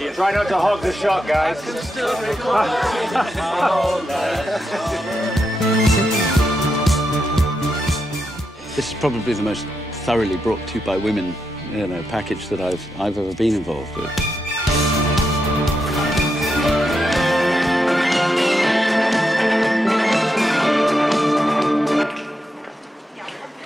Try not to hog the shot, guys. This is probably the most thoroughly brought to you by women, you know, package that I've I've ever been involved with.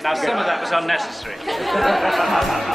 Now, some of that was unnecessary.